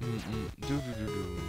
Mm -mm. Do do do do.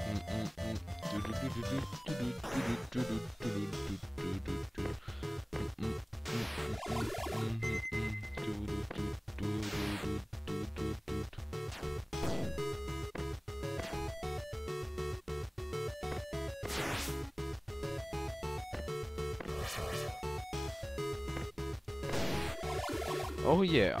Oh yeah.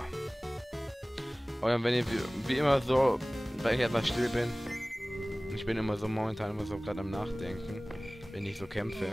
Oh ja, wenn ihr wie, wie immer so, weil ich etwas still bin, bin immer so momentan immer so gerade am Nachdenken, wenn ich so kämpfe.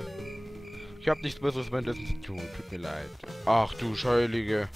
Ich habe nichts Besseres währenddessen zu tun, tut mir leid. Ach du Scheulige.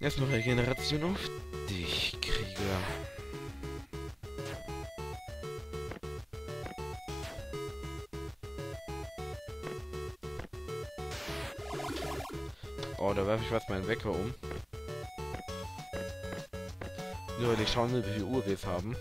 Erstmal Regeneration auf werfe ich was meinen Wecker um. Nur weil ich schauen will, wie viel Uhr wir jetzt haben.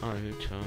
Alter.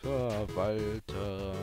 Verwalter.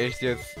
Echt jetzt?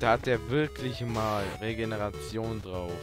Da hat der wirklich mal Regeneration drauf.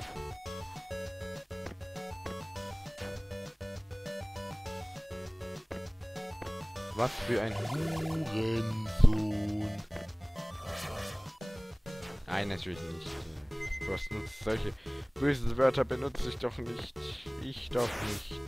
Was für ein Hurensohn. Nein, natürlich nicht. Was nutzt solche bösen Wörter benutze ich doch nicht. Ich doch nicht.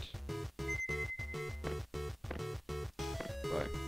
Zwei.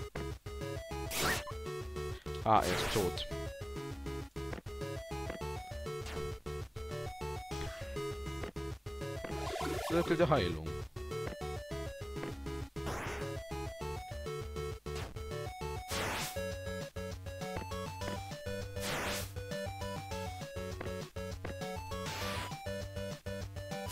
Ah, er ist tot. Zirkel der Heilung.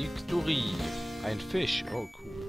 Victory. Ein Fisch. Oh, cool.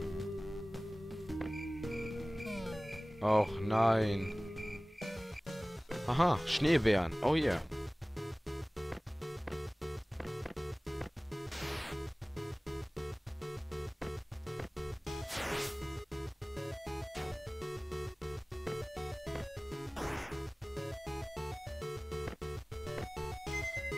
Och, nein. Aha, Schneebären. Oh yeah.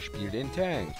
Spiel den Tank.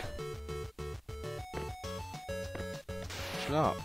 Schlag.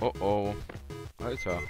Oh oh. Alter.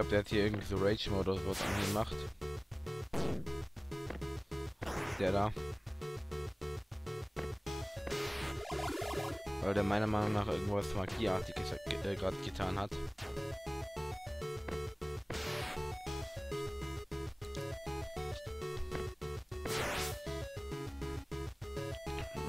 Glaube, der hat hier irgendwie so Rage Mode oder sowas angemacht. Der da. Weil der meiner Meinung nach irgendwas Magieartiges äh, gerade getan hat.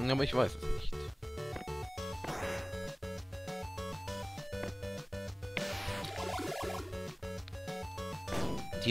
Aber ich weiß es nicht.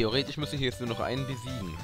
Theoretisch muss ich jetzt nur noch einen besiegen.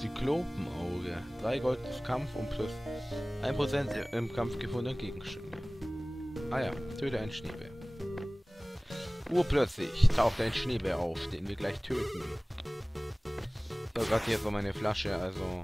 Zyklopenauge. Drei goldenes Kampf und plus 1% im Kampf gefundener Gegenstände. Ah ja, töte einen Schneebär. Urplötzlich taucht ein Schneebär auf, den wir gleich töten. So, gerade hier so meine Flasche, also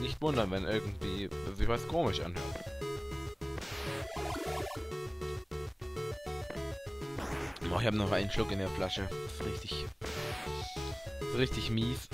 nicht wundern, wenn irgendwie sich was komisch anhört. Oh, ich habe noch einen Schluck in der Flasche. Das ist richtig, richtig mies.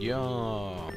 Ja.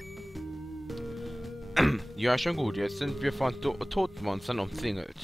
ja, schon gut. Jetzt sind wir von to Totenmonstern umzingelt.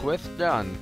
Quest lernen.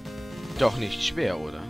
Doch nicht schwer, oder?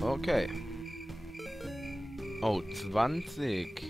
Okay. Oh, 20.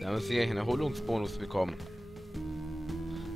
Da müssen wir einen Erholungsbonus bekommen.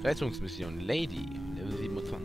Rettungsmission. Lady. Level 27.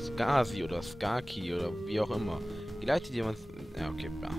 Skasi oder Skaki oder wie auch immer. Geleitet jemand... Ja, okay, ja.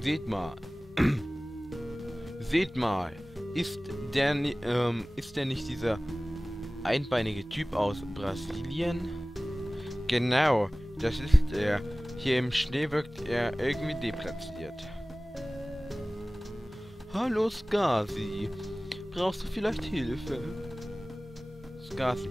Seht mal. Seht mal. Ist der, ähm, ist der nicht dieser einbeinige Typ aus Brasilien? Genau, das ist er. Hier im Schnee wirkt er irgendwie deplatziert. Hallo Skasi. Brauchst du vielleicht Hilfe? Skasi.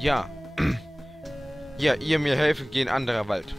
Ja. ja, ihr mir helfen gehen anderer Wald.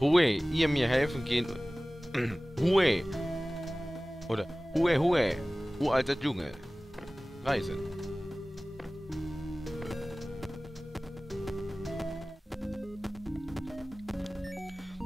Hue, ihr mir helfen gehen. Hue. Oder Hue Hue. Uralter Dschungel. Reisen.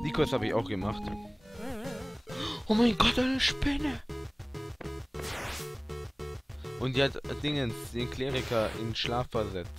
Die Kurs habe ich auch gemacht. Oh mein Gott, eine Spinne! Und die hat Dingens, den Kleriker in Schlaf versetzt.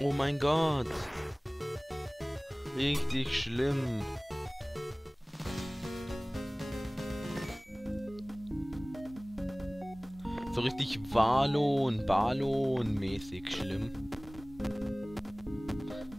Oh mein Gott. Richtig schlimm. So richtig Walon, Balon mäßig schlimm.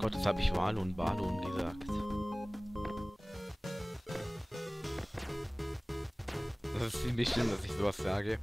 Gott, das habe ich Walon, Balon gesagt. Das ist ziemlich schlimm, dass ich sowas sage.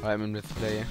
Vor allem im Let's Play.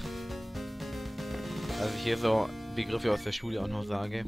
Also ich hier so Begriffe aus der Schule auch noch sage.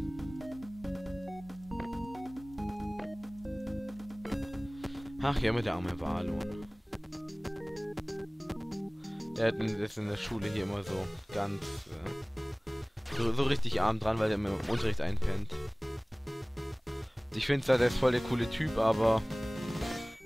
Ach ja, mit der arme Walon. Der ist in der Schule hier immer so ganz so, so, richtig arm dran, weil der im Unterricht einpennt. Ich finde zwar, der ist voll der coole Typ, aber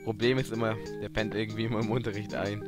Problem ist immer, der pennt irgendwie immer im Unterricht ein.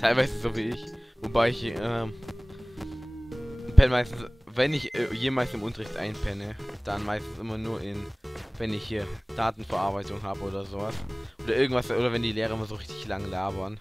Teilweise so wie ich. Wobei ich, ähm, penne meistens, wenn ich äh, jemals im Unterricht einpenne, dann meistens immer nur in, wenn ich hier Datenverarbeitung habe oder sowas. Oder irgendwas, oder wenn die Lehrer immer so richtig lang labern.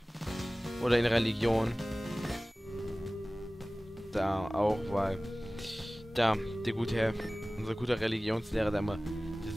Oder in Religion. Da auch, weil da der gute Herr, unser guter Religionslehrer, der immer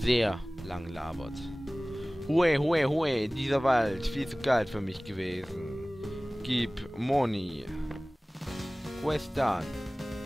sehr lang labert. Hue, hue, hue, dieser Wald, viel zu kalt für mich gewesen. Gib Moni. Quest done.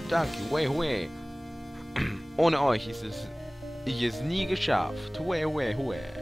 Danke, hue, hue. Ohne euch ist es, ich es nie geschafft. Hue, hue, hue.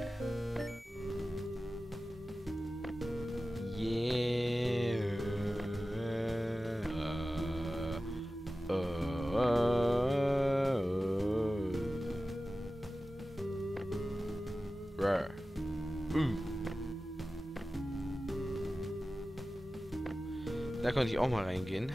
Da konnte ich auch mal reingehen.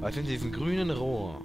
Was in diesem grünen Rohr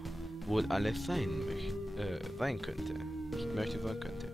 wohl alles sein möchte, äh, sein könnte. Nicht möchte, sein könnte.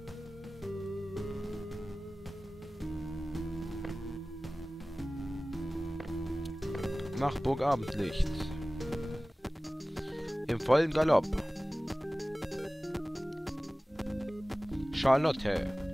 Nach Burgabendlicht. Im vollen Galopp. Charlotte.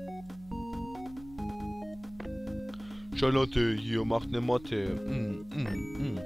Charlotte, hier macht eine Motte. Mm, mm, mm.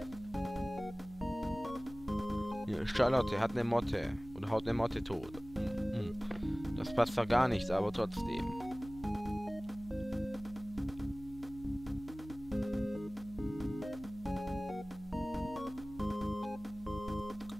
Hier, Charlotte hat eine Motte und haut eine Motte tot. Mm, mm. Das passt doch gar nicht, aber trotzdem.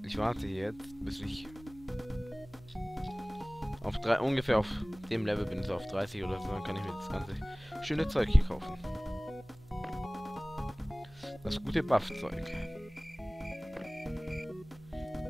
Ich warte jetzt, bis ich auf drei, ungefähr auf dem Level bin, so auf 30 oder so, dann kann ich mir das ganze schöne Zeug hier kaufen. Das gute Buff-Zeug.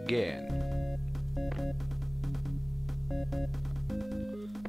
Gern.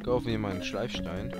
Kaufen wir mal einen Schleifstein.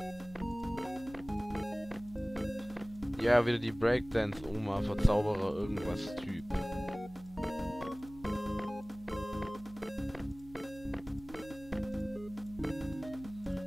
Ja, wieder die Breakdance-Oma, Verzauberer, irgendwas Typ.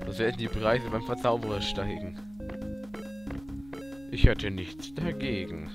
Was werden die Preise beim Verzauberer steigen? Ich hätte nichts dagegen.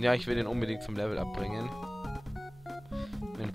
Ja, ich will den unbedingt zum Level abbringen.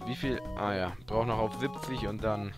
Wie viel? Ah ja, braucht noch auf 70 und dann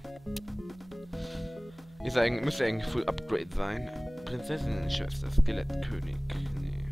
ist eigentlich, müsste eigentlich Full Upgrade sein. Prinzessinnen-Schwester, Skelettkönig. Nee.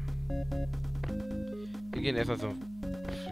Wir gehen erstmal zum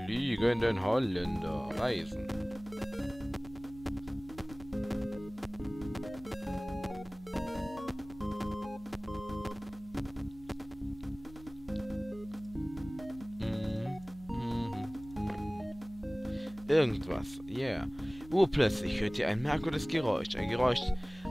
fliegenden Holländer reisen. Irgendwas, yeah. Urplötzlich hört ihr ein merkwürdiges Geräusch. Ein Geräusch,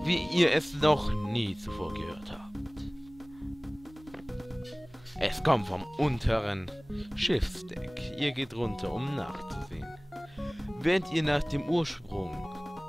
wie ihr es noch nie zuvor gehört habt. Es kommt vom unteren Schiffsdeck. Ihr geht runter, um nachzusehen. Während ihr nach dem Ursprung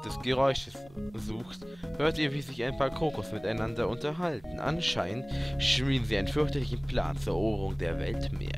des Geräusches sucht, hört ihr, wie sich ein paar Kokos miteinander unterhalten. Anscheinend schmieden sie einen fürchterlichen Plan zur Eroberung der Weltmeere.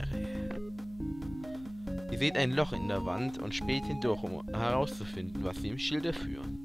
Ihr seht ein Loch in der Wand und späht hindurch, um herauszufinden, was sie im Schilde führen.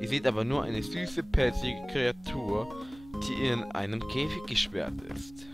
Ihr seht aber nur eine süße, pelzige Kreatur, die in einem Käfig gesperrt ist.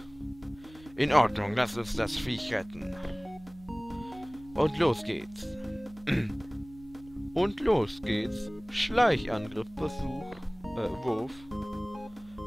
In Ordnung, lasst uns das Viech retten. Und los geht's. Und los geht's. Schleichangriff, Versuch, äh, Wurf.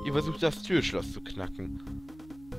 Ihr versucht das Türschloss zu knacken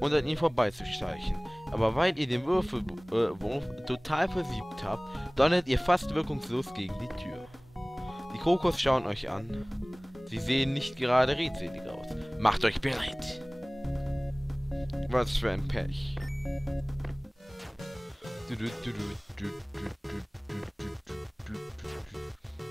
und an ihm vorbeizuschleichen. Aber weil ihr den Würfelwurf äh, total versiebt habt, donnert ihr fast wirkungslos gegen die Tür. Die Kokos schauen euch an. Sie sehen nicht gerade redselig aus. Macht euch bereit! Was für ein Pech.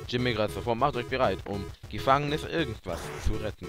Jimmy gerade sofort, macht euch bereit, um Gefangenes irgendwas zu retten.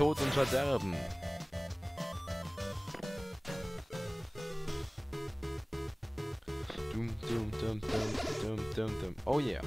Tod und Verderben. Oh yeah.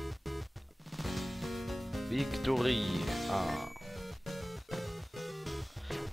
Victory. Ah.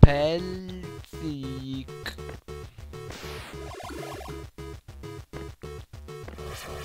Pelzig.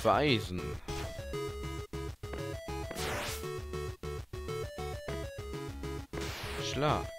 Weisen. Schlag.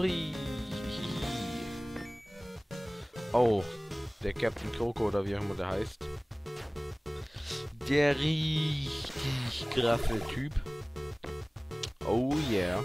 Victory. Oh, der Captain Kroko oder wie auch immer der heißt. Der richtig krasse Typ. Oh yeah.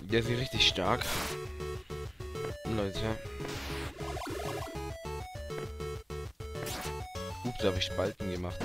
Der ist richtig stark. Leute. Ups, habe ich Spalten gemacht.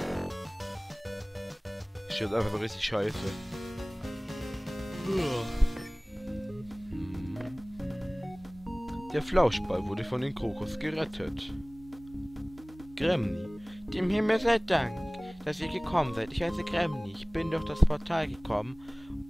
Ich jetzt einfach so richtig scheiße. Der Flauschball wurde von den Krokus gerettet. Gremni, dem Himmel sei Dank, dass ihr gekommen seid. Ich heiße Gremni, ich bin durch das Portal gekommen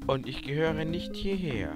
und ich gehöre nicht hierher.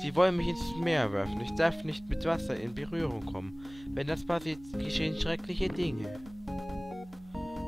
Sie wollen mich ins Meer werfen. Ich darf nicht mit Wasser in Berührung kommen. Wenn das passiert, geschehen schreckliche Dinge.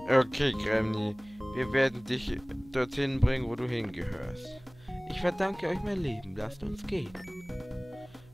Okay, Gremni. Wir werden dich dorthin bringen, wo du hingehörst. Ich verdanke euch mein Leben. Lasst uns gehen.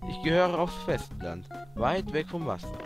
Ich gehöre aufs Festland, weit weg vom Wasser.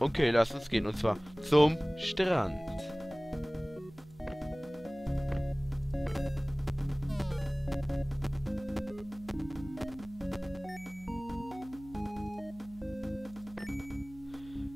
Okay, lasst uns gehen. Und zwar zum Strand.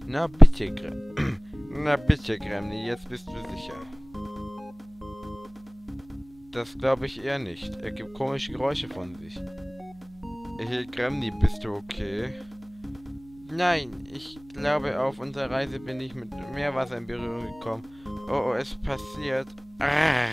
Na bitte, Grem. Na bitte, Gremni, jetzt bist du sicher. Das glaube ich eher nicht. Er gibt komische Geräusche von sich. Hey, Gremni, bist du okay? Nein, ich glaube, auf unserer Reise bin ich mit Meerwasser in Berührung gekommen. Oh, oh es passiert. Ah.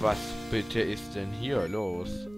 Was bitte ist denn hier los?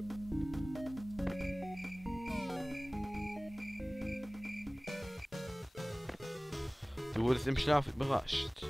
Wurdest im Schlaf überrascht.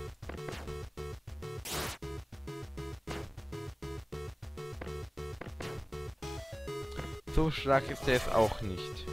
So stark ist er es auch nicht.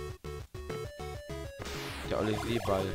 Der olle Seeball.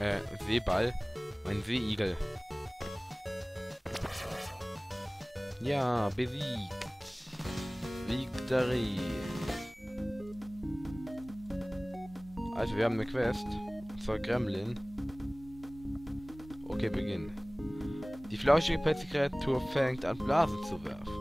Äh, Seeball? Mein Seeigel. Ja, besiegt. Victory. Also, wir haben eine Quest. Und zwar Gremlin. Okay, Beginn. Die flauschige Pelzkreatur fängt an Blasen zu werfen.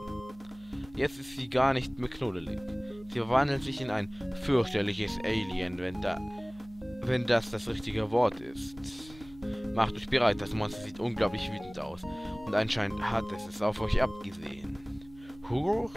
Jetzt ist sie gar nicht mehr knuddelig. Sie verwandelt sich in ein fürchterliches Alien, wenn da wenn das das richtige Wort ist. Macht euch bereit, das Monster sieht unglaublich wütend aus. Und anscheinend hat es es auf euch abgesehen. Huch!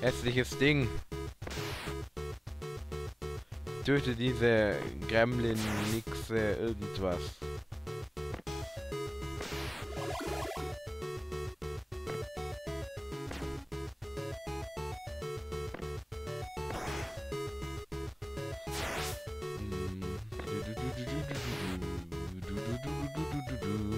Hässliches Ding. Töte diese Gremlin, Nixe, irgendwas.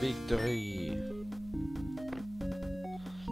Victory.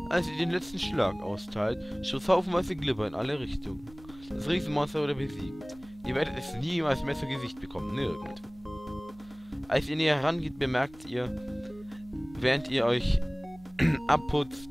Als ihr den letzten Schlag austeilt, schoss haufenweise Glibber in alle Richtungen. Das Riesenmonster wurde besiegt. Ihr werdet es niemals mehr zu Gesicht bekommen, nirgendwo. Als ihr näher herangeht, bemerkt ihr, während ihr euch abputzt,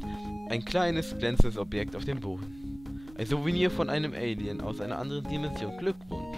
ein kleines glänzendes Objekt auf dem Boden. Ein Souvenir von einem Alien aus einer anderen Dimension. Glückwunsch.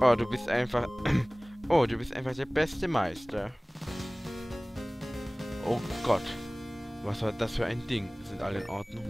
Oh, du bist einfach... oh, du bist einfach der beste Meister. Oh Gott. Was war das für ein Ding? Sind alle in Ordnung?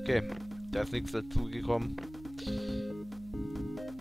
Okay. Da ist nichts dazugekommen.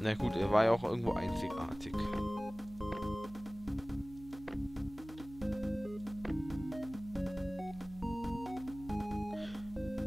Na gut, er war ja auch irgendwo einzigartig.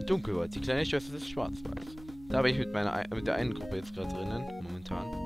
Dunkelwald, die kleine Schwester des Schwarzwalds. Da bin ich mit meiner mit der einen Gruppe jetzt gerade drinnen, momentan.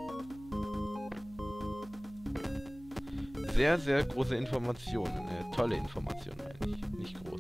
Sehr, sehr große Informationen. Äh, tolle Informationen, meine ich. Nicht groß.